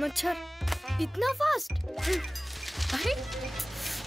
मच्छर। इतना फास्ट अरे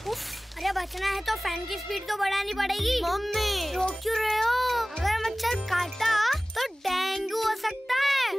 उफ, अरे बचना है तो फ़ैन की स्पीड तो बढ़ानी पड़ेगी। मम्मी। रोक क्यों रहे हो? अगर मच्छर काटा तो डेंगू हो सकता है।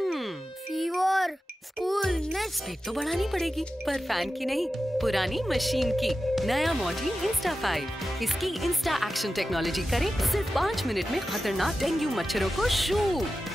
फीवर स्कूल में स्पीड तो बढ़ानी पड़ेगी पर फ़ैन की नहीं पुरानी मशीन की। नया मॉडल इंस्टा फाइव इसकी इंस्टा एक्शन टेक्नोलॉजी करे सिर्फ़ पाँच मिनट में खतरनाक डेंगू मच्छरों को शू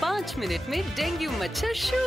पाँच मिनट में डेंगू मच्छर शू